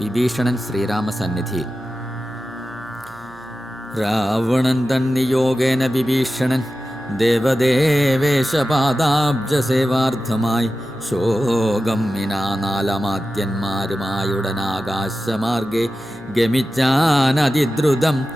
വിഭീഷണൻ ശ്രീരാമസന്നിധിയിൽ. രാവണൻ തന്നിയോഗേന വിഭീഷണൻ ദേവദേവേശപാദാബ്ജസേവാർത്ഥമായി ശോകം വിനാ നാലമാത്യന്മാരുമായുടനാകാശമാർഗെ ഗമിച്ചാനതിദ്രുതം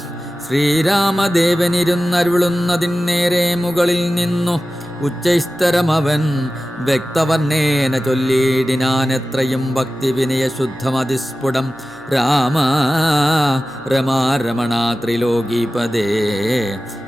ശ്രീരാമദേവനിരുന്നരുളുന്നതിന്നേരെ മുകളിൽ നിന്നു ഉച്ചൈസ്തരമവൻ വ്യക്തവർണേന ചൊല്ലിയിടിനാനെത്രയും ഭക്തി വിനയശുദ്ധമതിസ്ഫുടം രാമ രാമ രമാരമണ ത്രിലോകീപദേ.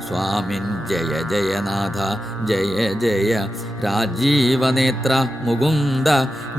സ്വാമിൻ ജയ ജയനാഥ ജയ ജയ. രാജീവനേത്ര മുകുന്ദ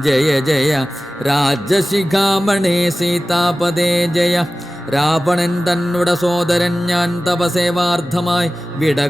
ജയ ജയ. രാജശിഖാമണേ സീതാപദേ ജയ. രാവണൻ തന്നുട സോദരൻ ഞാൻ തപസേവാർത്ഥമായി വിട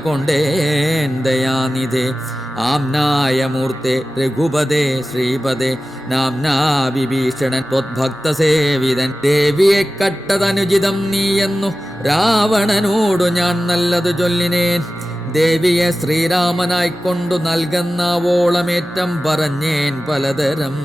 ദയാനിധേ. ആംനായ മൂർത്തെ രഘുപതേ ശ്രീപദേ നാംനാ വിഭീഷണൻ ത്വദ്ഭക്തസേവിതൻ. ദേവിയെ കട്ടതനുചിതം നീയെന്നു രാവണനോടു ഞാൻ നല്ലത് ചൊല്ലിനേൻ. ദേവിയെ ശ്രീരാമനായിക്കൊണ്ടു നൽകുന്നവോളമേറ്റം പറഞ്ഞേൻ പലതരം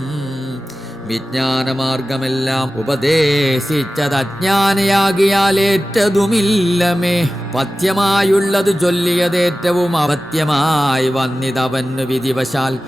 വിജ്ഞാനമാർഗമെല്ലാം ഉപദേശിച്ചത് അജ്ഞാനയാകിയാലേറ്റതുമില്ലമേ പഥ്യമായുള്ളത് ചൊല്ലിയതേറ്റവും അപത്യമായി വന്നിതവന്നു വിധിവശാൽ.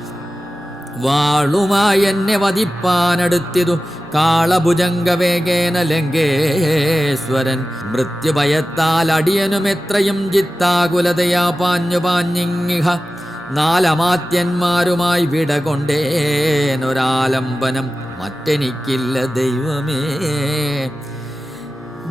വാളുമായി എന്നെ വധിപ്പാനടുത്തിതു കാളഭുജംഗവേഗേന ലങ്കേശ്വരൻ. മൃത്യുഭയത്താൽ അടിയനും എത്രയും ചിത്താകുലതയാ പാഞ്ഞു പാഞ്ഞിങ്ങിഹ. നാലമാത്യന്മാരുമായി വിടകൊണ്ടേനൊരാലംബനം. മറ്റെനിക്കില്ല ദൈവമേ.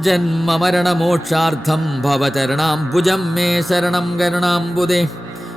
ജന്മമരണമോക്ഷാർത്ഥം ഭവചരണാംബുജം മേ ശരണം കരുണാംബുദേ.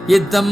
യുദ്ധം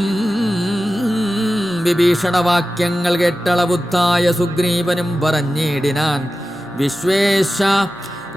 വിഭീഷണവാക്യങ്ങൾ കേട്ടളവുത്തായ സുഗ്രീവനും പറഞ്ഞിടിനാൻ വിശ്വേശ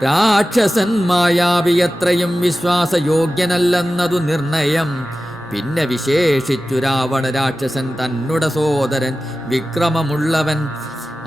രാക്ഷസൻ മായാവിയത്രയും വിശ്വാസയോഗ്യനല്ലെന്നതു നിർണയം. പിന്നെ വിശേഷിച്ചു രാവണ രാക്ഷസൻ തന്നുട സോദരൻ വിക്രമമുള്ളവൻ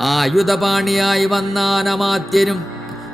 ആയുധപാണിയായി വന്നാനമാത്യരും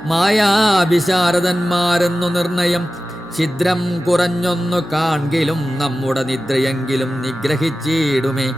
മായാവിശാരദന്മാരെന്നു നിർണയം. ഛിദ്രം കുറഞ്ഞൊന്നു കാൺകിലും നമ്മുടെ നിദ്രയെങ്കിലും നിഗ്രഹിച്ചിടുമേ.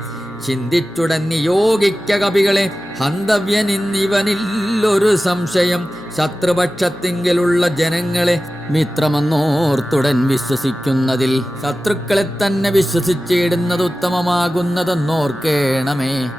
ചിന്തിച്ചുടൻ നിയോഗിക്ക കവികളെ ഹന്തവ്യനിന്നിവനില്ലൊരു സംശയം. ശത്രുപക്ഷത്തിങ്കിലുള്ള ജനങ്ങളെ മിത്രമെന്നോർത്തുടൻ വിശ്വസിക്കുന്നതിൽ ശത്രുക്കളെ തന്നെ വിശ്വസിച്ചിടുന്നത് ഉത്തമമാകുന്നതെന്നോർക്കേണമേ.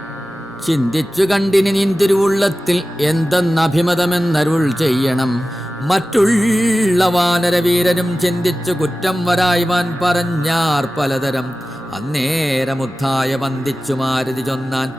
ചിന്തിച്ചു കണ്ടിനി നിന്തിരുവുള്ളത്തിൽ എന്തെന്നഭിമതമെന്നരുൾ ചെയ്യണം. മറ്റുള്ള വാനരവീരനും ചിന്തിച്ചു കുറ്റം വരായ്വാൻ പറഞ്ഞാർ പലതരം. അന്നേരമുദ്ധായ വന്ദിച്ചു മാരുതി ചൊന്നാൻ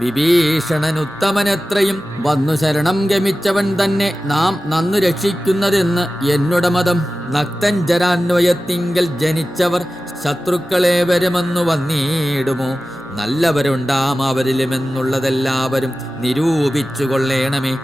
വിഭീഷണൻ ഉത്തമനെത്രയും വന്നു ശരണം ഗമിച്ചവൻ തന്നെ നാം നന്നു രക്ഷിക്കുന്നതെന്ന് എന്നുടെ മതം. നക്തഞ്ചരാന്വയത്തിങ്കൽ ജനിച്ചവർ ശത്രുക്കളെ വരുമെന്നു വന്നിടുമോ? നല്ലവരുണ്ടാം അവരിലുമെന്നുള്ളതെല്ലാവരും നിരൂപിച്ചു കൊള്ളേണമേ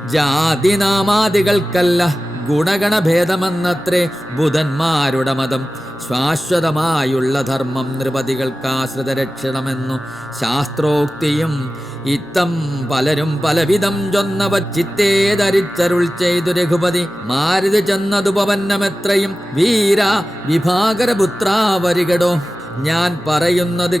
ജാതിനാമാദികൾക്കല്ല ഗുണഗണഭേദമെന്നത്രേ ബുധന്മാരുടെ മതം. ശാശ്വതമായുള്ള ധർമ്മം നൃപതികൾക്കാശ്രിത രക്ഷണമെന്നു ശാസ്ത്രോക്തിയും ഇത്തം പലരും പലവിധം ചൊന്നവ ചിത്തേ ധരിച്ചരുൾ ചെയ്തു രഘുപതി. മാരുതി ചെന്നതുപവന്നമെത്രയും. വീര വിഭാകരപുത്രാവരികടോ ഞാൻ പറയുന്നത്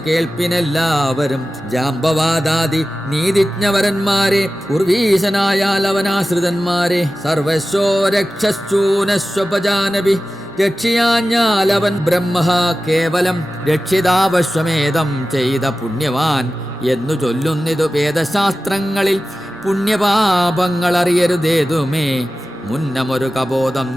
കേൾപ്പിനെല്ലാവരും ജാമ്പവാദാദി നീതിജ്ഞവരന്മാരെ ഉർവീശനായാൽ അവനാശ്രിതന്മാരെ സർവശോ രക്ഷൂനശ്വപജാനബി രക്ഷിയാഞ്ഞാൽ അവൻ ബ്രഹ്മ കേവലം രക്ഷിതാവശ്വമേധം ചെയ്ത പുണ്യവാൻ എന്നു ചൊല്ലുന്നിതു വേദശാസ്ത്രങ്ങളിൽ. പുണ്യപാപങ്ങൾ അറിയരുതേതുമേ മുന്നമൊരു കബോധം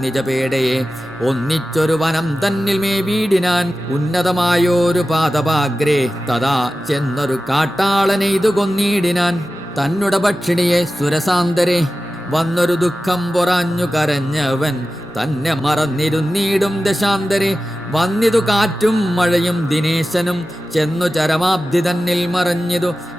നിജപേടയെ ഒന്നിച്ചൊരു വനം തന്നിൽ മേ വീടിനാൻ ഉന്നതമായോരു പാദപാഗ്രേ. തഥാ ചെന്നൊരു കാട്ടാളനെ ഇത് കൊന്നിടിനാൻ തന്നുട ഭക്ഷിണിയെ സുരസാന്തരെ. വന്നൊരു ദുഃഖം പൊറാഞ്ഞു കരഞ്ഞവൻ തന്നെ മറന്നിരുന്നീടും ദശാന്തരെ. വന്നിതു കാറ്റും മഴയും ദിനേശനും ചെന്നു ചരമാബ്ദി തന്നിൽ മറഞ്ഞിതു.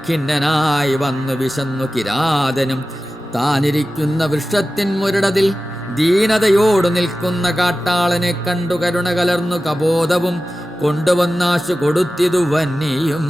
ഖിന്നനായി വന്നു വിശന്നു കിരാതനും താനിരിക്കുന്ന വൃക്ഷത്തിൻ മുരടതിൽ ദീനതയോടു നിൽക്കുന്ന കാട്ടാളനെ കണ്ടു കരുണ കലർന്നു കബോധവും കൊണ്ടുവന്നാശു കൊടുത്തിതു വന്നിയും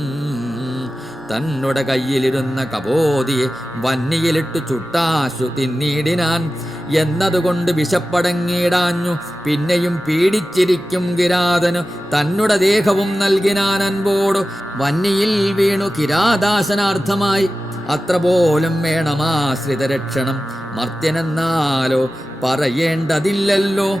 തന്നുടെ കയ്യിലിരുന്ന കബോധിയെ വന്നിയിലിട്ടു ചുട്ടാശു തിന്നീടിനാൻ. എന്നതുകൊണ്ട് വിശപ്പടങ്ങിയിടാഞ്ഞു. പിന്നെയും പീഡിച്ചിരിക്കും കിരാതനു. തന്നുടെ ദേഹവും നൽകിനാൻ അൻപോടു. വന്നിയിൽ വീണു കിരാദാശനാർത്ഥമായി അത്ര പോലും വേണമാശ്രിതരക്ഷണം മർത്യനെന്നാലോ പറയേണ്ടതില്ലല്ലോ.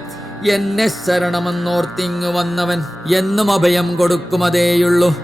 എന്നെ ശരണമെന്നോർത്തിങ്ങു വന്നവൻ എന്നും അഭയം കൊടുക്കുമതേയുള്ളൂ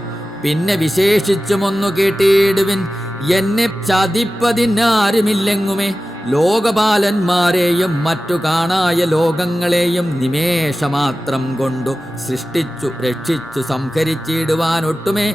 പിന്നെ വിശേഷിച്ചുമൊന്നു കേട്ടിടുവിൻ. എന്നെ ചതിപ്പതിനാരുമില്ലെങ്ങുമേ. ലോകപാലന്മാരെയും മറ്റു കാണായ ലോകങ്ങളെയും നിമേഷമാത്രം കൊണ്ടു സൃഷ്ടിച്ചു രക്ഷിച്ചു സംഹരിച്ചിടുവാനൊട്ടുമേ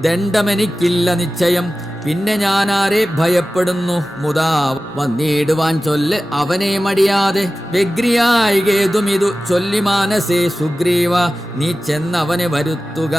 ദണ്ഡമെനിക്കില്ല നിശ്ചയം. പിന്നെ ഞാൻ ആരെ ഭയപ്പെടുന്നു? മുതാ വന്നിടുവാൻ ചൊല്ല് അവനെ മടിയാതെ. വ്യഗ്രിയായികേതുമിതു ചൊല്ലി മാനസേ സുഗ്രീവ നീ ചെന്നവനെ വരുത്തുക.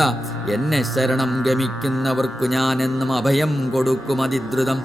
എന്നെ ശരണം ഗമിക്കുന്നവർക്കു ഞാനെന്നും അഭയം കൊടുക്കും അതിദ്രുതം.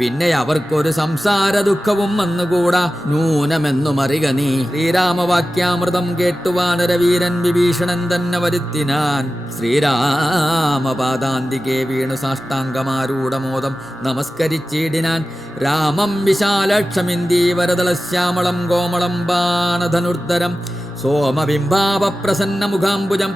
പിന്നെ അവർക്കൊരു സംസാര ദുഃഖവും വന്നുകൂടാ. നൂനമെന്നു മറിക നീ. ശ്രീരാമവാക്യാമൃതം കേട്ടുവാനരവീരൻ വിഭീഷണൻ തന്നെ വരുത്തിനാൻ. ശ്രീരാമപാദാന്തികെ വീണു സാഷ്ടാംഗമാരൂഢമോദം നമസ്കരിച്ചിടിനാൻ. രാമം വിശാലക്ഷമിന്ദീവരതളശ്യാമളം കോമളം ബാണധനുർദ്ധരം സോമബിംബാവപ്രസന്നമുഖാംബുജം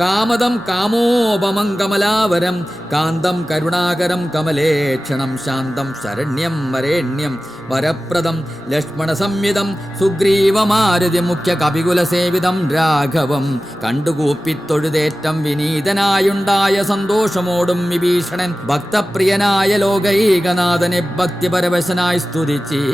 കാമദം കാമോപമം കമലാവരം കാന്തം കരുണാകരം കമലേക്ഷണം ശാന്തം ശരണ്യം വരേണ്യം വരപ്രദം ലക്ഷ്മണസംയുതം സുഗ്രീവമാരുതി മുഖ്യ കപികുലസേവിതം രാഘവം കണ്ടുകൂപ്പിത്തൊഴുതേറ്റം വിനീതനായുണ്ടായ സന്തോഷമോടും വിഭീഷണൻ ഭക്തപ്രിയനായ ലോകൈകനാഥനെ ഭക്തിപരവശനായി സ്തുതിച്ചീടിനാൻ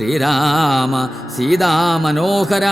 ശ്രീരാമ സീതാമനോഹര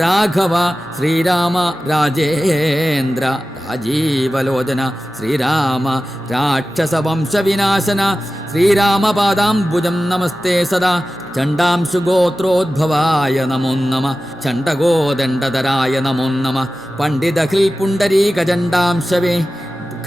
രാഘവ ശ്രീരാമ രാജേന്ദ്ര രാജീവലോചന ശ്രീരാമ രാക്ഷസവംശവിനാശന ശ്രീരാമപാദാംബുജം നമസ്തേ സദാ ചണ്ടാംശുഗോത്രോദ്ഭവായ നമോ നമ ചണ്ടഗോദണ്ഡതരായ നമോ നമ പണ്ഡിതഹിൽ പുണ്ടരീകചണ്ഡാംശവേ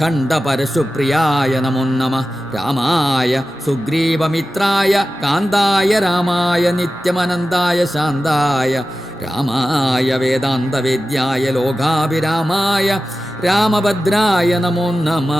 ഖണ്ഡപരശുപ്രിയായ നമോ നമ. രാമായ സുഗ്രീവമിത്രായ കാന്തായ രാമായ നിത്യമനന്തായ ശാന്തായ രാമായ വേദാന്തവേദ്യായ ലോകാഭിരാമായ രാമഭദ്രായ നമോ നമ.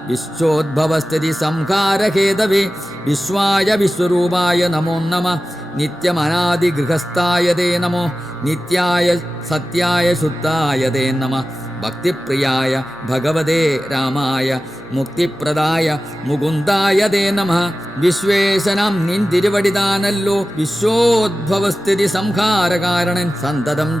വിശ്വോദ്ഭവസ്ഥിതി സംഹാരഹേതവേ വിശ്വായ വിശ്വരൂപായ നമോ നമ. നിത്യമനാദിഗൃഹസ്ഥായ തേ നമോ. നിത്യായ സത്യായ ശുദ്ധായ തേ നമ. ഭക്തിപ്രിയായ ഭഗവതേ രാമായ മുക്തിപ്രദായ മുകുന്ദായ ദേ നമ. വിശ്വേശനം നിൻ തിരുവടിതാനല്ലോ വിശ്വോദ്ഭവസ്ഥിതി സംഹാരകാരണൻ. സന്തതം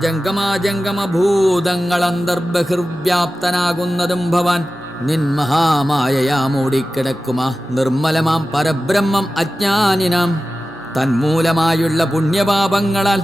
ജംഗമാജംഗമ ഭൂതങ്ങൾ അന്തർബഹിർവ്യാപ്തനാകുന്നതും ഭവാൻ. നിൻ മഹാമായയാ മൂടിക്കിടക്കുമ നിർമ്മലമാം പരബ്രഹ്മം അജ്ഞാനിനാം. തന്മൂലമായുള്ള പുണ്യപാപങ്ങളാൽ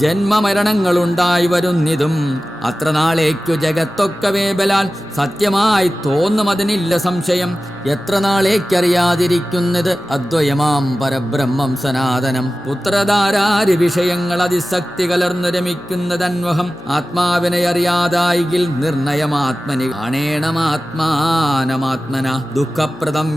ജന്മമരണങ്ങളുണ്ടായി വരുന്നിതും അത്ര നാളേക്കു ജഗത്തൊക്കവേ ബലാൽ സത്യമായി തോന്നുമതിനില്ല സംശയം. എത്ര നാളേക്കറിയാതിരിക്കുന്നത് അദ്വയമാം പരബ്രഹ്മം സനാതനം. പുത്രധാരാരി വിഷയങ്ങൾ അതിശക്തി കലർന്നു രമിക്കുന്നതന്വഹം ആത്മാവിനെ അറിയാതായികിൽ നിർണയമാത്മനി. കാണേണമാത്മാനമാത്മന ദുഃഖപ്രദം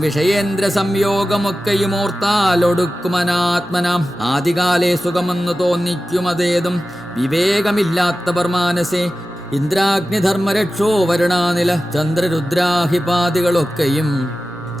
വിഷയേന്ദ്ര സംയോഗമൊക്കെയും ഓർത്താലൊടുക്കുമനാത്മനാം ആദികാലേ സുഖമെന്നു തോന്നിക്കുമതേതും വിവേകമില്ലാത്തവർ മാനസേ ഇന്ദ്രാഗ്നിധർമ്മരക്ഷോ വരുണാനില ചന്ദ്രരുദ്രാഹിപാദികളൊക്കെയും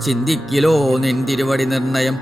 ചിന്തിക്കിലോ നിൻ തിരുവടി നിർണയം.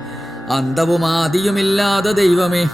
അന്തവുമാതിയുമില്ലാതെ ദൈവമേ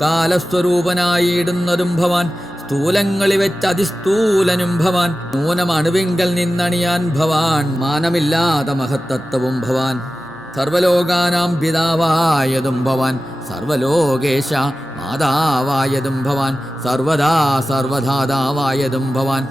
കാലസ്വരൂപനായിടുന്നതും ഭവാൻ സ്ഥൂലങ്ങളി വെച്ച് അതിസ്ഥൂലനും ഭവാൻ. നൂനമണുവിങ്കൽ നിന്നണിയാൻ ഭവാൻ മാനമില്ലാതെ മഹത്തത്വവും ഭവാൻ. സർവലോകാനാം പിതാവായതും ഭവാൻ. സർവലോകേശ മാതാവായതും ഭവാൻ. സർവദാ സർവധാതാവായതും ഭവാൻ.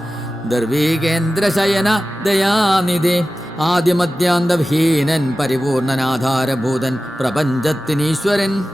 ദർവീകേന്ദ്രശയന ദയാനിധി. ആദ്യമദ്യാന്തഹീനൻ പരിപൂർണനാധാരഭൂതൻ. പ്രപഞ്ചത്തിനീശ്വരൻ.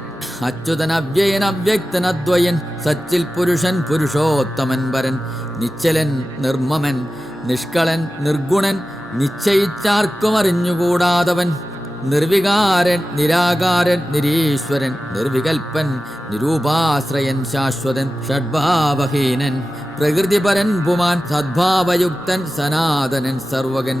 അച്യുതൻ അവ്യയൻ അവ്യക്തൻ അദ്വയൻ സച്ചിൽ പുരുഷൻ പുരുഷോത്തമൻ വരൻ. നിശ്ചലൻ നിർമ്മമൻ. നിഷ്കളൻ നിർഗുണൻ. നിശ്ചയിച്ചാർക്കും അറിഞ്ഞുകൂടാതവൻ. നിർവികാരൻ നിരാകാരൻ നിരീശ്വരൻ നിർവികൽപ്പൻ നിരൂപാശ്രയൻ ശാശ്വതൻ ഷഡ്ഭാവഹീനൻ പ്രകൃതിപരൻ പുമാൻ സദ്ഭാവയുക്തൻ സനാതനൻ സർവകൻ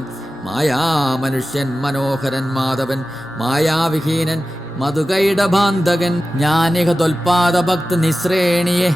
മായാമനുഷ്യൻ മനോഹരൻ മാധവൻ മായാവിഹീനൻ മധുകൈടഭാന്തകൻ ജ്ഞാനിക തൊൽപാദഭക്ത നിശ്രേണിയെ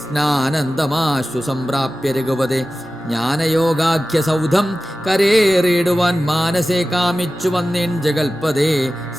സ്നാനന്ദമാശു സംപ്രാപ്യ രഘുപതേ ജ്ഞാനയോഗാഖ്യ സൗധം കരേറിയിടുവാൻ മാനസേ കാമിച്ചു വന്നേൻ ജഗൽപദേ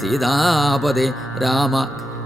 സീതാപദേ രാമ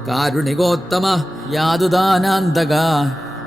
കാരുണികോത്തമ യാതുദാനാന്തക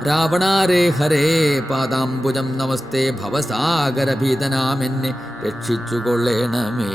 രാവണാരേ ഹരേ പാദാംബുജം നമസ്തേ ഭവസാഗരഭീതനാമെന്നെ രക്ഷിച്ചുകൊള്ളേണമേ.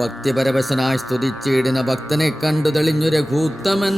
ഭക്തിപരവശനായി സ്തുതിച്ചിടുന്ന ഭക്തനെ കണ്ടു തെളിഞ്ഞു രഘൂത്തമൻ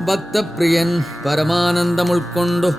ഭക്തപ്രിയൻ പരമാനന്ദം ഉൾക്കൊണ്ടു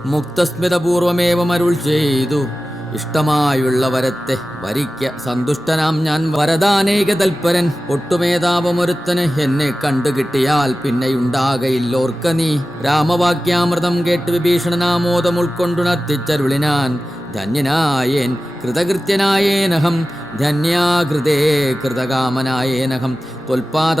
മുക്തസ്മിതപൂർവമേവം അരുൾ ചെയ്തു. ഇഷ്ടമായുള്ള വരത്തെ വരിക്ക സന്തുഷ്ടനാം ഞാൻ. വരദാനേക തൽപരൻ ഒട്ടുമേതാപമൊരുത്തന് എന്നെ കണ്ടുകിട്ടിയാൽ പിന്നെയുണ്ടാകയില്ലോർക്ക നീ. രാമവാക്യാമൃതം കേട്ട് വിഭീഷണനാമോദം ഉൾക്കൊണ്ടുണർത്തിച്ചരുളിനാൻ. ധന്യനായേൻ കൃതകൃത്യനായേനഹം ധന്യാകൃതേ കൃതകാമനായേനഹം. തൊൽപാദ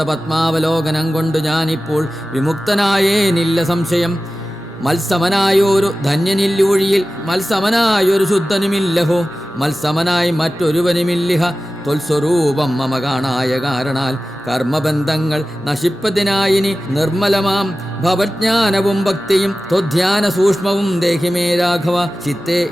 പത്മാവലോകനം കൊണ്ട് ഞാനിപ്പോൾ വിമുക്തനായേനില്ല സംശയം. മത്സമനായൊരു ധന്യനില്ലൂഴിയിൽ മത്സമനായൊരു ശുദ്ധനുമില്ലഹോ മത്സമനായി മറ്റൊരുവനുമില്ലിഹ. തൊൽസ്വരൂപം മമ കാണായ കാരണാൽ കർമ്മബന്ധങ്ങൾ നശിപ്പതിനായിനി നിർമ്മലമാം. ഭവജ്ഞാനവും ഭക്തിയും ത്വധ്യാന സൂക്ഷ്മവും ദേഹിമേ രാഘവ ചിത്തെ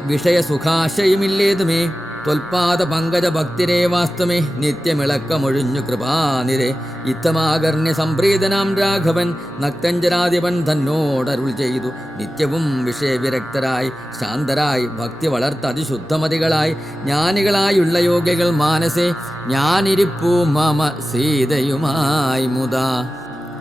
വിഷയസുഖാശയുമില്ലേതുമേ. ത്വൽപാദ പങ്കജ ഭക്തിരേ വാസ്തുമേ നിത്യമിളക്കമൊഴിഞ്ഞു കൃപാനിരെ. ഇത്തമാകർണ്യ സംപ്രീതനാം രാഘവൻ നക്തഞ്ചരാധിപൻ തന്നോടരുൾ ചെയ്തു. നിത്യവും വിഷയവിരക്തരായി ശാന്തരായി ഭക്തി വളർത്ത അതിശുദ്ധമതികളായി. ജ്ഞാനികളായുള്ള യോഗികൾ മാനസേ ഞാനിരിപ്പൂ മമ സീതയുമായി മുതാ.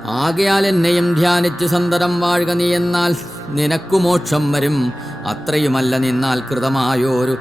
ആകയാൽ എന്നെയും ധ്യാനിച്ച് സന്തരം വാഴുക നീ എന്നാൽ നിനക്കു മോക്ഷം വരും. അത്രയുമല്ല നിന്നാൽ കൃതമായോരു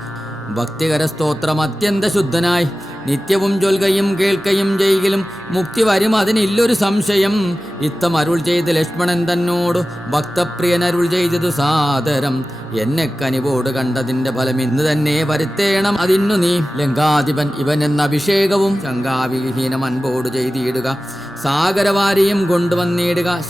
ഭക്തികര സ്തോത്രം അത്യന്ത ശുദ്ധനായി നിത്യവും ചൊൽകയും കേൾക്കയും ചെയ്യലും മുക്തി വരും അതിനില്ലൊരു സംശയം. ഇത്തം അരുൾ ചെയ്ത് ലക്ഷ്മണൻ തന്നോട് ഭക്തപ്രിയൻ അരുൾ ചെയ്തതു സാദരം. എന്നെ കനിവോട് കണ്ടതിന്റെ ഫലം ഇന്ന് തന്നെ വരുത്തേണം അതിന്നു നീ. ലങ്കാധിപൻ ഇവൻ എന്ന അഭിഷേകവും ശങ്കാവിഹീനം അൻപോട് ചെയ്തിടുക. സാഗരവാരിയും കൊണ്ടുവന്നിടുക.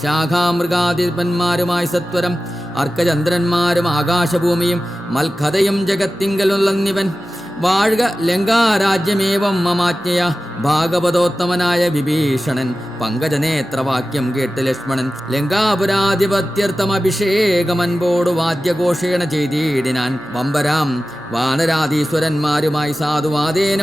ശാഖാമൃഗാധിപന്മാരുമായി സത്വരം. അർക്കചന്ദ്രന്മാരും ആകാശഭൂമിയും മൽഖതയും ജഗത്തിങ്കലുള്ളന്നിവൻ. വാഴുക ലങ്കാരാജ്യമേവം മമാജ്ഞയ ഭാഗവതോത്തമനായ വിഭീഷണൻ. പങ്കജനേത്രവാക്യം കേട്ട് ലക്ഷ്മണൻ. ലങ്കാപുരാധിപത്യർത്ഥം അഭിഷേകമൻപോട് വാദ്യഘോഷേണ ചെയ്തിടിനാൻ. വമ്പരാം വാനരാധീശ്വരന്മാരുമായി സാധുവാദേന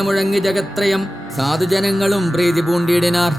മുഴങ്ങി ജഗത്രയം. സാധുജനങ്ങളും പ്രീതി പൂണ്ടിയിടിനാർ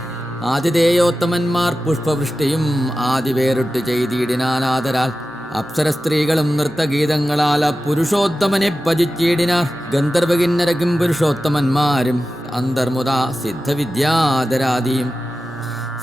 ആതിഥേയോത്തമന്മാർ പുഷ്പവൃഷ്ടിയും ആദിവേറിട്ട് ചെയ്തിടിനാനാദരാൽ. അപ്സര സ്ത്രീകളും നൃത്തഗീതങ്ങളാൽ പുരുഷോത്തമനെ ഭജിച്ചിടിനാർ ഗന്ധർവകിന്നരകും പുരുഷോത്തമന്മാരും. അന്തർമുത സിദ്ധവിദ്യാധരാദിയും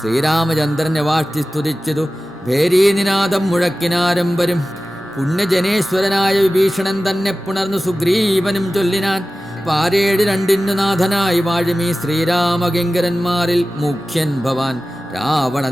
ശ്രീരാമചന്ദ്രനെ വാഴ്ത്തി സ്തുതിച്ചതു ഭേരീനിനാദം മുഴക്കിനാരംബരും പുണ്യജനേശ്വരനായ വിഭീഷണൻ തന്നെ പുണർന്നു സുഗ്രീവനും ചൊല്ലിനാൻ പാരേഴ് രണ്ടിന്നു നാഥനായി വാഴുമീ ശ്രീരാമകിങ്കരന്മാരിൽ മുഖ്യൻ ഭവാൻ. രാവണ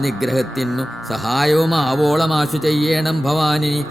സഹായവും ആവോളമാശു ചെയ്യണം ഭവാനിനി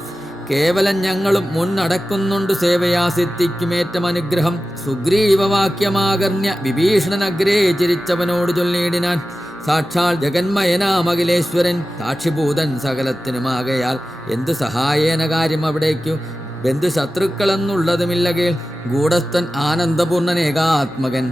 കേവലം ഞങ്ങളും മുന്നടക്കുന്നുണ്ട് സേവയാസിദ്ധിക്കുമേറ്റം അനുഗ്രഹം. സുഗ്രീവവാക്യമാകർണ്യ വിഭീഷണൻ അഗ്രേ ചിരിച്ചവനോട് ചൊല്ലിയിടിനാൻ. സാക്ഷാൽ ജഗന്മയനാമഖിലേശ്വരൻ സാക്ഷിഭൂതൻ സകലത്തിനുമാകയാൽ എന്തു സഹായേന കാര്യം അവിടേക്കു? ബന്ധുശത്രുക്കളെന്നുള്ളതുമില്ലകേൽ ഗൂഢസ്ഥൻ ആനന്ദപൂർണനേകാത്മകൻ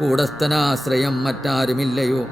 കൂടസ്ഥനാശ്രയം മറ്റാരുമില്ലയോ?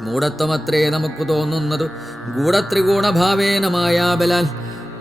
മൂഢത്വമത്രേ നമുക്ക് തോന്നുന്നതു ഗൂഢത്രിഗുണഭാവേന മായാബലാൽ.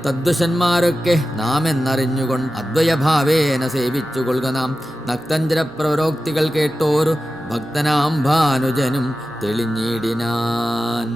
തദ്വശന്മാരൊക്കെ നാം എന്നറിഞ്ഞുകൊണ്ട് അദ്വയഭാവേന സേവിച്ചു കൊള്ളുക നാം. നക്തഞ്ചര പ്രവരോക്തികൾ കേട്ടോരു ഭക്തനാം ഭാനുജനും തെളിഞ്ഞിടിനാൻ.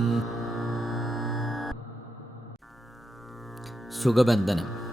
സുഖബന്ധനം.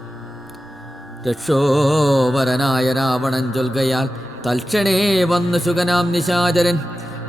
രക്ഷോവരനായ രാവണൻ ചൊൽകയാൽ തൽക്ഷണേ വന്നു സുഖനാം നിശാചരൻ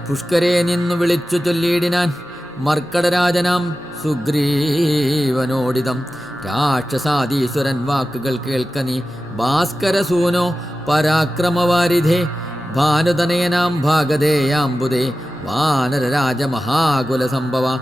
പുഷ്കരെ നിന്നു വിളിച്ചു ചൊല്ലിയിടിനാൻ മർക്കടരാജനാം സുഗ്രീവനോടിതം. രാക്ഷസാധീശ്വരൻ വാക്കുകൾ കേൾക്ക നീ. ഭാസ്കരസൂനോ പരാക്രമവാരിധേ. ഭാനുതനയനാം ഭാഗതേയാംബുദേ വാനരരാജ സംഭവ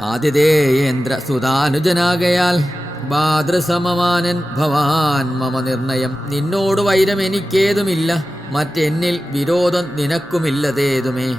ആതിഥേയേന്ദ്ര സുതാനുജനാകയാൽ ഭാതൃസമമാനൻ ഭവാൻ മമ നിർണയം. നിന്നോട് വൈരം എനിക്കേതുമില്ല. മറ്റെന്നിൽ വിരോധം നിനക്കുമില്ലതേതുമേ.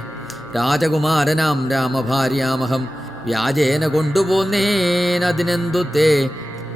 രാജകുമാരനാം രാമഭാര്യാമഹം. വ്യാജേന കൊണ്ടുപോന്നേനതിനെന്തുത്തേ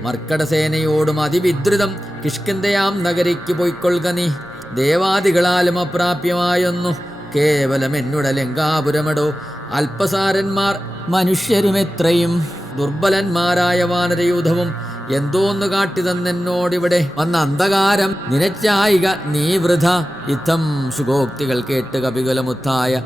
മർക്കടസേനയോടും അതിവിദ്രുതം കിഷ്കിന്തയാം നഗരിക്ക് പോയിക്കൊള്ളുക നീ. ദേവാദികളാലും അപ്രാപ്യമായൊന്നു. കേവലം എന്നുട ലങ്കാപുരമടോ. അല്പസാരന്മാർ മനുഷ്യരുമെത്രയും. ദുർബലന്മാരായ വാനരയൂഥവും എന്തോന്ന് കാട്ടി തന്നെന്നോടിവിടെ വന്ന അന്ധകാരം. നിനച്ചായിക നീ വൃഥ. ഇത്തം സുഖോക്തികൾ കേട്ട് കപികുലമുത്തായ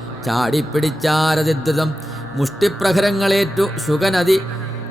ചാടിപ്പിടിച്ചാരതിദ്രുതം മുഷ്ടിപ്രഹരങ്ങളേറ്റു സുഖനദി.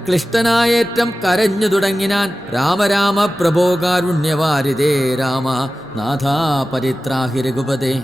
ക്ലിഷ്ടനായേറ്റം കരഞ്ഞു തുടങ്ങിനാൻ രാമരാമ പ്രഭോ കാരുണ്യവാരിതേ രാമ നാഥാ പരിത്രാഹി രഘുപതേ.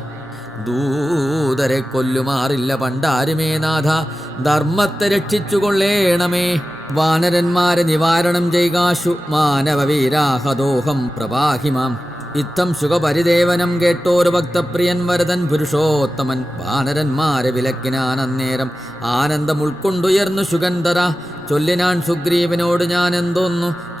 ദൂതരെ കൊല്ലുമാറില്ല പണ്ടാരുമേ നാഥ. ധർമ്മത്തെ രക്ഷിച്ചുകൊള്ളേണമേ. വാനരന്മാരെ നിവാരണം ചെയ്കാശു മാനവവീരാഹദോഹം പ്രവാഹിമാം ഇത്തം സുഖപരിദേവനം കേട്ടോരു ഭക്തപ്രിയൻ വരതൻ പുരുഷോത്തമൻ. വാനരന്മാരെ വിലക്കിനാൻ അന്നേരം ആനന്ദം ഉൾക്കൊണ്ടുയർന്നു സുഗന്ധര ചൊല്ലിനാൻ സുഗ്രീവിനോട് ഞാൻ എന്തോന്നു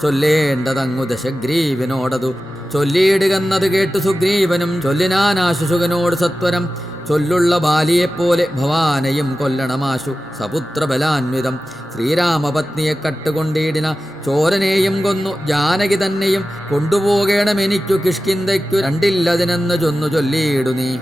ചൊല്ലേണ്ടതങ്ങു ദശഗ്രീവിനോടതു. ചൊല്ലിയിടുകന്നത് കേട്ടു സുഗ്രീവനും ചൊല്ലിനാനാശുസുകനോട് സത്വരം. ചൊല്ലുള്ള ബാലിയെപ്പോലെ ഭവാനയും കൊല്ലണമാശു സപുത്രബലാന്വിതം. ശ്രീരാമപത്നിയെ കട്ടുകൊണ്ടിടിന ചോരനെയും കൊന്നു ജാനകി തന്നെയും കൊണ്ടുപോകണമെനിക്കു കിഷ്കിന്തയ്ക്കു രണ്ടില്ലതിനെന്ന് ചൊന്നു ചൊല്ലിയിടു നീ.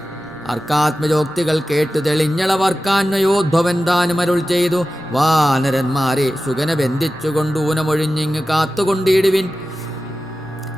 അർക്കാത്മജോക്തികൾ കേട്ടു തെളിഞ്ഞളവർക്കാന്വയോദ്ഭവൻ താനും അരുൾ ചെയ്തു വാനരന്മാരെ സുഗന ബന്ധിച്ചുകൊണ്ടൂനമൊഴിഞ്ഞിങ് കാത്തുകൊണ്ടിടുവിൻ.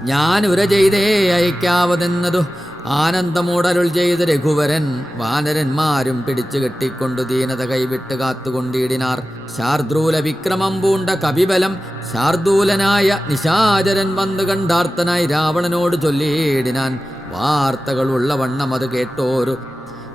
ഞാൻ ഉര ചെയ്തേ അയക്കാവതെന്നതു ആനന്ദമൂടരുൾ ചെയ്ത് രഘുവരൻ വാനരന്മാരും പിടിച്ചു കെട്ടിക്കൊണ്ടു ദീനത കൈവിട്ട് കാത്തുകൊണ്ടിടിനാർ. ശാർദ്രൂല വിക്രമം പൂണ്ട കവിബലം ശാർദൂലനായ നിശാചരൻ വന്നു കണ്ടാർത്തനായി രാവണനോട് ചൊല്ലിയിടിനാൻ. വാർത്തകളുള്ള വണ്ണം അത് കേട്ടോരു.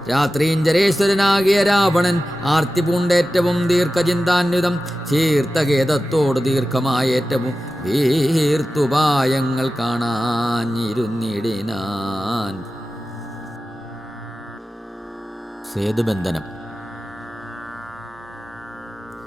രാത്രീഞ്ചരേശ്വരനാകിയ രാവണൻ ആർത്തി പൂണ്ടേറ്റവും ദീർഘചിന്താന്വിതം ചീർത്തഖേദത്തോട് ദീർഘമായേറ്റവും വീർത്തുപായങ്ങൾ കാണാഞ്ഞിരുന്നിടിനാൻ. സേതുബന്ധനം.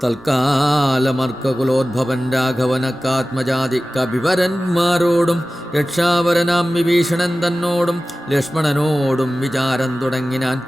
തൽക്കാലമർക്കകുലോദ്ഭവൻ രാഘവനക്കാത്മജാതി കവിവരന്മാരോടും രക്ഷാവരനാം വിഭീഷണൻ തന്നോടും ലക്ഷ്മണനോടും വിചാരം തുടങ്ങിനാൻ.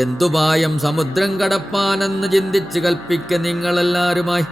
എന്തുപായം സമുദ്രം കടപ്പാനെന്ന് ചിന്തിച്ച് കൽപ്പിക്ക നിങ്ങളെല്ലാരുമായി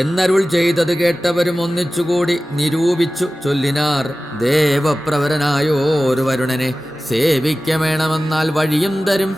എന്നരുൾ ചെയ്തത് കേട്ടവരും ഒന്നിച്ചുകൂടി നിരൂപിച്ചു ചൊല്ലിനാർ ദേവപ്രവരനായോരു വരുണനെ സേവിക്കമേണമെന്നാൽ വഴിയും തരും.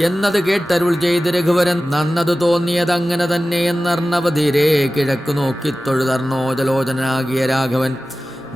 എന്നത് കേട്ടരുൾ ചെയ്ത് രഘുവരൻ നന്നത് തോന്നിയതങ്ങനെ തന്നെ എന്നർണവധീരേ കിഴക്ക് നോക്കി തൊഴുതർണോജലോചനാകിയ രാഘവൻ.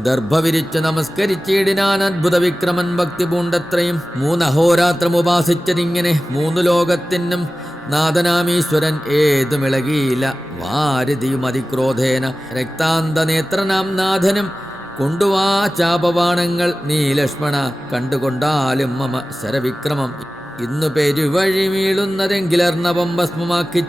ദർഭവിരിച്ച് നമസ്കരിച്ചിടിനാൻ അത്ഭുത വിക്രമൻ ഭക്തി പൂണ്ടത്രയും മൂന്നഹോരാത്രം ഉപാസിച്ചതിങ്ങനെ മൂന്നു ലോകത്തിനും നാഥനാമീശ്വരൻ ഏതുമിളകിയില്ല വാരുതിയും അതിക്രോധേന രക്താന്തനേത്രനാം നാഥനും കൊണ്ടുവാ ചാപവാണങ്ങൾ നീ ലക്ഷ്മണ കണ്ടുകൊണ്ടാലും മമ ശരവിക്രമം. ഇന്നു പെരുവഴി വീളുന്നതെങ്കിലർണവം ഭസ്മമാക്കി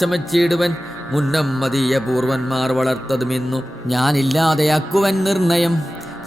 ചമച്ചിടുവൻ. മുന്നം മതീയ പൂർവന്മാർ വളർത്തതുമിന്നു ഞാനില്ലാതെയാക്കുവൻ നിർണയം.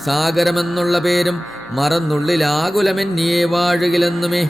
സാഗരമെന്നുള്ള പേരും മറന്നുള്ളിലാകുലമെന്നിയെ വാഴുകിലെന്നുമേ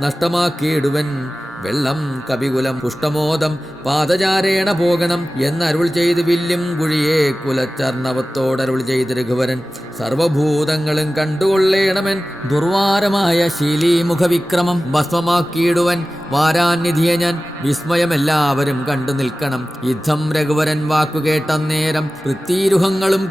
നഷ്ടമാക്കിയിടുവൻ വെള്ളം കപികുലം പുഷ്ടമോദം പാദചാരേണ പോകണം എന്നരുൾ ചെയ്ത് വില്ലും കുഴിയെ കുലച്ചർണവത്തോടരുൾ ചെയ്ത് രഘുവരൻ. സർവഭൂതങ്ങളും കണ്ടുകൊള്ളേണമെൻ ദുർവാരമായ ശീലീമുഖവിക്രമം ഭസ്മമാക്കിയിടുവൻ വാരാനിധിയെ ഞാൻ വിസ്മയമെല്ലാവരും കണ്ടു നിൽക്കണം. യുദ്ധം രഘുവരൻ വാക്കുകേട്ടന്നേരം വൃത്തിരുഹങ്ങളും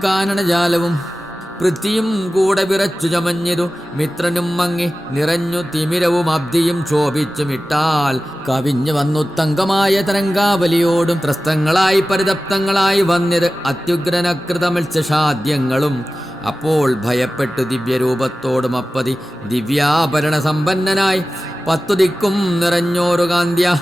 കാനനജാലവും പൃഥ്വിയും കൂടെ വിറച്ചു ചമഞ്ഞിരു. മിത്രനും മങ്ങി നിറഞ്ഞു തിമിരവും അബ്ദിയും ശോഭിച്ചുമിട്ടാൽ കവിഞ്ഞു വന്നു തങ്കമായ തരംഗാവലിയോടും ത്രസ്തങ്ങളായി പരിതപ്തങ്ങളായി വന്നിത് അത്യുഗ്രനകൃത മത്സ്യഷാദ്യങ്ങളും അപ്പോൾ ഭയപ്പെട്ടു ദിവ്യരൂപത്തോടും അപ്പതി ദിവ്യാഭരണ സമ്പന്നനായി പത്തു ദിക്കും നിറഞ്ഞോരു കാന്ത്യ.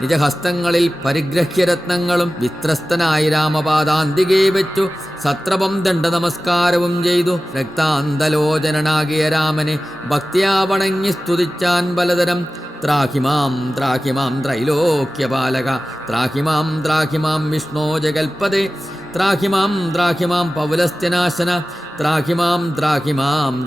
നിജഹസ്തങ്ങളിൽ പരിഗ്രഹ്യരത്നങ്ങളും വിത്രസ്തനായി രാമപാദാന്തികയെ വെച്ചു. സത്രപം ദണ്ഡ നമസ്കാരവും ചെയ്തു. രക്താന്തലോചനനാകിയ രാമനെ ഭക്തിയാവണങ്ങി സ്തുതിച്ചാൻ പലതരം. ത്രാഹിമാം ത്രാഹിമാം ത്രൈലോക്യപാലക. ത്രാഹിമാം ത്രാഹിമാം വിഷ്ണോ ജഗൽപദേ ത്രാഹിമാം ത്രാഹിമാം പൗലസ്ത്യനാശന. ത്രാഹിമാം ത്രാഹിമാം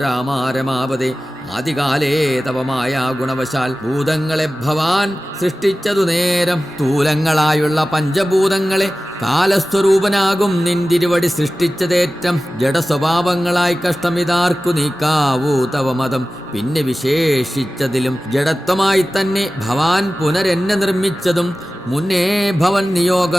രാമാരമാപതി. ആദികാലേ തപമായ ഗുണവശാൽ ഭൂതങ്ങളെ ഭവാൻ സൃഷ്ടിച്ചതു നേരം. തൂലങ്ങളായുള്ള പഞ്ചഭൂതങ്ങളെ കാലസ്വരൂപനാകും നിന്തിരുവടി സൃഷ്ടിച്ചതേറ്റം. ജഡസ്വഭാവങ്ങളായി കഷ്ടമിതാർക്കു നീക്കാവൂ തവ മതം. പിന്നെ വിശേഷിച്ചതിലും ജഡത്വമായി തന്നെ ഭവാൻ പുനരെന്നെ നിർമ്മിച്ചതും. മുന്നേ ഭവൻ നിയോഗ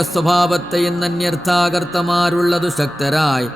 സ്വഭാവത്തെയും നന്യർത്ഥാകർത്തമാരുള്ളതു ശക്തരായി.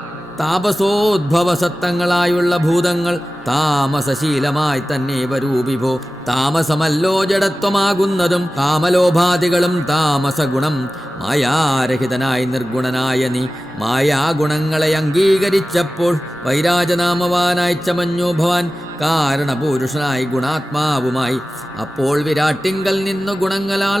താപസോദ്ഭവസത്തങ്ങളായുള്ള ഭൂതങ്ങൾ താമസശീലമായി തന്നെ വരൂപിഭോ താമസമല്ലോ ജഡത്വമാകുന്നതും കാമലോഭാദികളും താമസഗുണം. മായാരഹിതനായി നിർഗുണനായ നീ മായാഗുണങ്ങളെ അംഗീകരിച്ചപ്പോൾ വൈരാജനാമവാനായി ചമഞ്ഞു ഭവാൻ കാരണപുരുഷനായി ഗുണാത്മാവുമായി. അപ്പോൾ വിരാട്ടിങ്കൽ നിന്നു ഗുണങ്ങളാൽ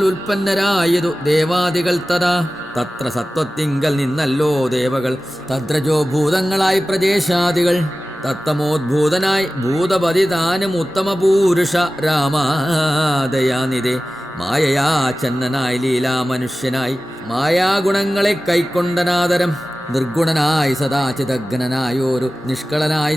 ഉൽപ്പന്നരായതു ദേവാദികൾ തഥാ. തത്ര സത്വത്തിങ്കൽ നിന്നല്ലോ ദേവകൾ. തദ്രജോ ഭൂതങ്ങളായി പ്രദേശാദികൾ തത്തമോദ്ഭൂതനായി ഭൂതപതി താനും ഉത്തമ പൂരുഷ രാമാദയാനിതേ മായയാ ചന്നനായി ലീലാ മനുഷ്യനായി. മായാഗുണങ്ങളെ കൈക്കൊണ്ടനാദരം. നിർഗുണനായി സദാചിതഗ്നനായോരു നിഷ്കളനായി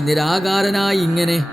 നിരാകാരനായി ഇങ്ങനെ.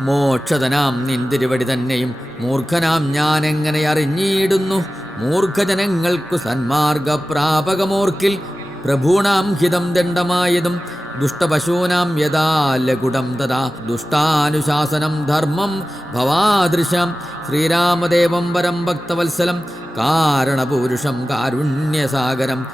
മോക്ഷതനാം നിന്തിരുവടി തന്നെയും മൂർഖനാം എങ്ങനെ അറിഞ്ഞിടുന്നു? മൂർഖജനങ്ങൾക്കു സന്മാർഗപ്രാപകമോർക്കിൽ പ്രഭൂണാം ഹിതം ദണ്ഡമായതും ദുഷ്ടപശൂനാം യഥാ ലഘുടം തഥാ ദുഷ്ടാനുശാസനം ധർമ്മം ഭവാദൃശം ശ്രീരാമദേവം വരം ഭക്തവത്സലം കാരണപുരുഷം കാരുണ്യസാഗരം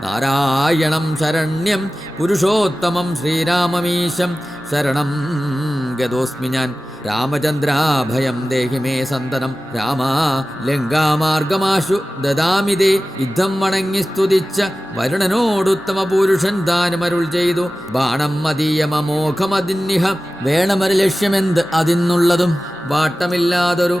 നാരായണം ശരണ്യം പുരുഷോത്തമം ശ്രീരാമമീശം ശരണം. ഗതോസ്മി ഞാൻ. രാമചന്ദ്രാഭയം ദേഹി മേ സന്തനം. രാമാ ലങ്കാമാർഗമാശു ദദാമിതേ. യുദ്ധം വണങ്ങി സ്തുതിച്ച വരുണനോടുത്തമ പുരുഷൻ ദാനമരുൾ ചെയ്തു. ബാണം മതീയമോഘമതിന്നിഹ വേണമൊരു ലക്ഷ്യമെന്ത് അതിന്നുള്ളതും? വാട്ടമില്ലാതൊരു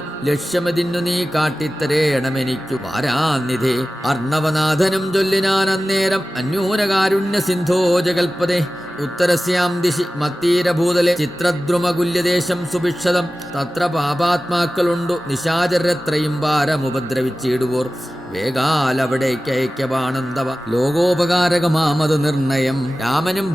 ലക്ഷ്യമതിന്നു നീ കാട്ടിത്തരേണമെനിക്കു. വാരാനിധേ അർണവനാഥനും ചൊല്ലിനാൻ അന്നേരം അന്യൂനകാരുണ്യ സിന്ധോ ജകൽപ്പതേ ഉത്തരസ്യാം ദിശി മത്തീരഭൂതലെ ചിത്രദ്രുമകുല്യദേശം സുഭിക്ഷതം. തത്ര പാപാത്മാക്കളുണ്ടു നിശാചരത്രയും ഭാരമുപദ്രവിച്ചിടുവോർ വേഗാലവിടേക്ക് അയക്കബാണന്തവ ലോകോപകാരകമാമത് നിർണയം. രാമനും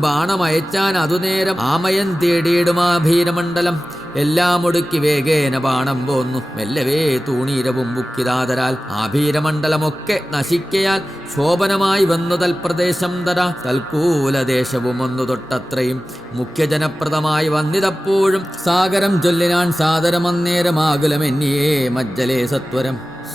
ബാണമയച്ചാൻ അതുനേരം ആമയൻ തേടിയിടുമാ ഭീരമണ്ഡലം. എല്ലാം ഒടുക്കി വേഗേന ബാണം പോന്നു. മെല്ലവേ തൂണീരവും ബുക്കിതാതരാൽ ആഭീരമണ്ഡലമൊക്കെ നശിക്കയാൽ ശോഭനമായി വന്നു തൽപ്രദേശം തര തൽക്കൂലദേശവും ഒന്നു തൊട്ടത്രയും. മുഖ്യജനപ്രദമായി വന്നിതപ്പോഴും സാഗരം ചൊല്ലിനാൻ സാദരമന്നേരമാകുലമെന്നിയേ മജ്ജലേ സത്വരം.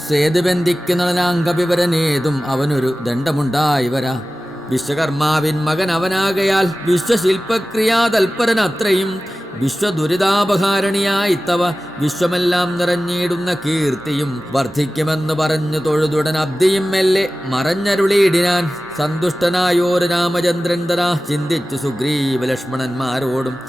സേതുബന്ധിക്കുന്നതിനാങ്കവിവരനേതും അവനൊരു ദണ്ഡമുണ്ടായി വരാ വിശ്വകർമാവിൻ മകൻ അവനാകയാൽ വിശ്വശില്പക്രിയാതൽപരൻ അത്രയും. വിശ്വദുരിതാപകാരണിയായിത്തവ വിശ്വമെല്ലാം നിറഞ്ഞിടുന്ന കീർത്തിയും വർദ്ധിക്കുമെന്ന് പറഞ്ഞു തൊഴുതുടൻ അബ്ദിയും മെല്ലെ മറഞ്ഞരുളിയിടിനാൻ. സന്തുഷ്ടനായോര് രാമചന്ദ്രൻ തരാ ചിന്തിച്ചു സുഗ്രീവ ലക്ഷ്മണന്മാരോടും.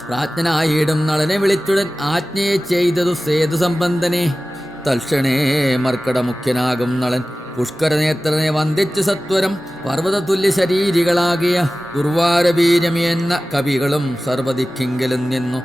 പ്രാജ്ഞനായിടും നളനെ വിളിച്ചുടൻ ആജ്ഞയെ ചെയ്തതു സേതു സംബന്ധനെ തൽക്ഷണേ മർക്കടമുഖ്യനാകും നളൻ. പുഷ്കരനേത്രനെ വന്ദിച്ചു സത്വരം പർവതതുല്യ ശരീരികളാകിയ ദുർവാരവീരമെന്ന കവികളും സർവദിക്കിങ്കിലും നിന്നു.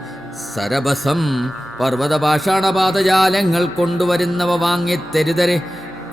സരഭസം പർവതപാഷാണപാതജാലങ്ങൾ കൊണ്ടുവരുന്നവ വാങ്ങിത്തെരുതരെ.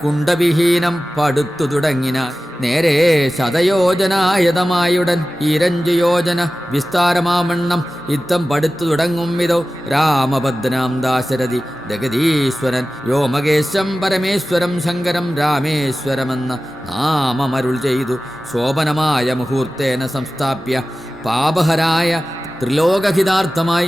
കുണ്ടവിഹീനം പടുത്തു തുടങ്ങിന. നേരെ ശതയോജനായതമായുടൻ ഈരഞ്ചു യോജന വിസ്താരമാമണ്ണം യുദ്ധം പടുത്തു തുടങ്ങും വിധോ രാമഭദ്രനാം ദാശരഥി. ജഗതീശ്വരൻ വ്യോമകേശം പരമേശ്വരം ശങ്കരം രാമേശ്വരമെന്ന നാമമരുൾ ചെയ്തു. ശോഭനമായ മുഹൂർത്തേന സംസ്ഥാപ്യ പാപഹരായ ത്രിലോകഹിതാർത്ഥമായി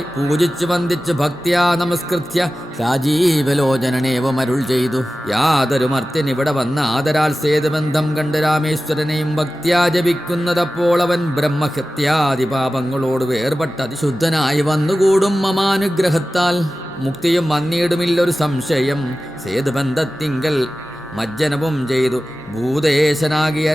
പൂജിച്ചു വന്ദിച്ച് ഭക്തിയാ നമസ്കൃത്യ രാജീവലോചനനേവമരുൾ ചെയ്തു. യാതൊരു മർത്യൻ ഇവിടെ വന്ന ആദരാൽ സേതുബന്ധം കണ്ട് രാമേശ്വരനെയും ഭക്തിയാ ജപിക്കുന്നതപ്പോൾ അവൻ ബ്രഹ്മഹത്യാദി പാപങ്ങളോട് വേർപെട്ട് അതിശുദ്ധനായി വന്നുകൂടും മമാനുഗ്രഹത്താൽ. മുക്തിയും വന്നിടുമില്ലൊരു സംശയം. സേതുബന്ധത്തിങ്കൽ മജ്ജനവും ചെയ്തു. ഭൂതേശനാകിയ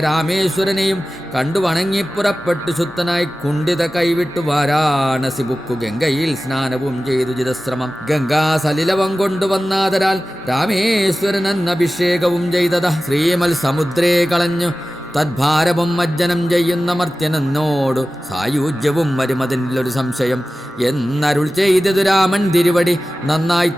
രാമേശ്വരനെയും കണ്ടു വണങ്ങി പുറപ്പെട്ടു ശുദ്ധനായി കുണ്ടിത കൈവിട്ടു വാരാണസി ബുക്കു ഗംഗയിൽ സ്നാനവും ചെയ്തു ജിതശ്രമം ഗംഗാ സലിലവം കൊണ്ടുവന്നാതരാൽ രാമേശ്വരൻ അഭിഷേകവും ചെയ്തത. ശ്രീമൽ സമുദ്രേ കളഞ്ഞു. തദ്ഭാരവും മജ്ജനം ചെയ്യുന്ന മർത്യനെന്നോടു സായുജ്യവും വരുമതിലൊരു സംശയം. എന്നരുൾ ചെയ്തതു രാമൻ തിരുവടി നന്നായി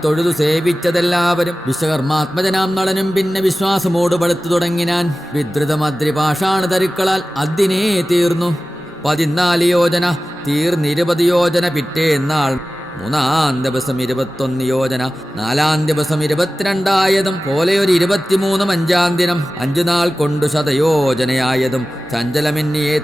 തൊഴുതു സേവിച്ചതെല്ലാവരും. വിശ്വകർമാത്മജനാം നളനും പിന്നെ വിശ്വാസമോട് പടുത്തു തുടങ്ങിനാൻ. വിദ്രുതമദ്രി പാഷാണ തരുക്കളാൽ അതിനേ തീർന്നു. പതിനാല് യോജന തീർന്നിരുപത് യോജന പിറ്റേന്നാൾ മൂന്നാം ദിവസം ഇരുപത്തൊന്ന് യോജന നാലാം ദിവസം ഇരുപത്തിരണ്ടായതും പോലെ ഒരു ഇരുപത്തിമൂന്നും അഞ്ചാം ദിനം അഞ്ചു നാൾ കൊണ്ടു ശതയോജനയായതും. ചഞ്ചലമെന്നിയെ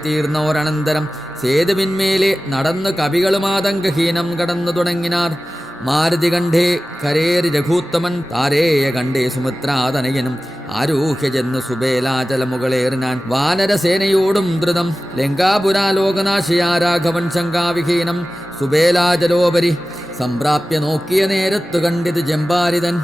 തീർന്നോരനന്തരം സേതുവിന്മേലെ നടന്നു കവികളുമാതങ്കഹീനം കടന്നു തുടങ്ങിനാർ. മാരുതി കണ്ഠേ കരേറി രഘൂത്തമൻ താരേയ കണ്ഠേ സുമിത്രാതനയനും. ആരൂഹ്യ ചെന്ന് സുബേലാചല മുകളേറിനാൻ വാനരസേനയോടും ധൃതം ലങ്കാപുരാലോകനാശയാ രാഘവൻ ശങ്കാവിഹീനം സുബേലാചലോപരി സംപ്രാപ്യ നോക്കിയ നേരത്തു കണ്ടിത് ജമ്പാരിതൻ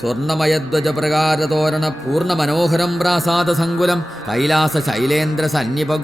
സ്വർണമയധ്വജ പ്രകാരതോരണ പൂർണ മനോഹരം പ്രാസാദ സങ്കുലം കൈലാസ ശൈലേന്ദ്ര സന്നിപ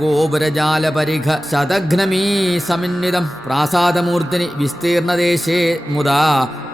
പരിഘ ശതഘ്നമീ സമിന്നിതം. പ്രാസാദമൂർത്തിനി വിസ്തീർണദേശേ മുദാ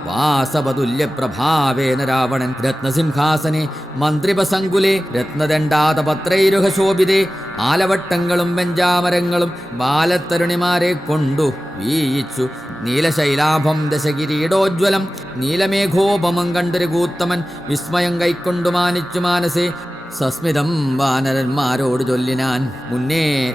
വാസവതുല്യപ്രഭാവേന രാവണൻ രത്നസിംഹാസനെ മന്ത്രിപസങ്കുലേ രത്നദണ്ഡാതപത്രൈരുഹ ശോഭിതേ ആലവട്ടങ്ങളും വെഞ്ചാമരങ്ങളും ബാലത്തരുണിമാരെ കൊണ്ടു വീയിച്ചു. നീലശൈലാഭം ദശകിരീടോജ്വലം നീലമേഘോപമം കണ്ടൊരു കൂത്തമൻ വിസ്മയം കൈക്കൊണ്ടു മാനിച്ചു മാനസേ. സസ്മിതം വാനരന്മാരോട് ചൊല്ലിനാൻ മുന്നേ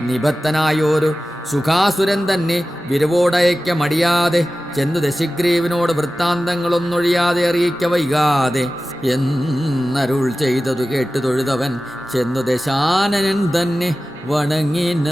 നിബദ്ധനായോരു സുഖാസുരൻ തന്നെ വിരവോടയക്ക മടിയാതെ ചെന്നു ദശിഗ്രീവിനോട് വൃത്താന്തങ്ങളൊന്നൊഴിയാതെ അറിയിക്ക വൈകാതെ. എന്നരുൾ ചെയ്തതു കേട്ടു തൊഴുതവൻ ചെന്നു ദശാനനൻ തന്നെ വണങ്ങിനാൻ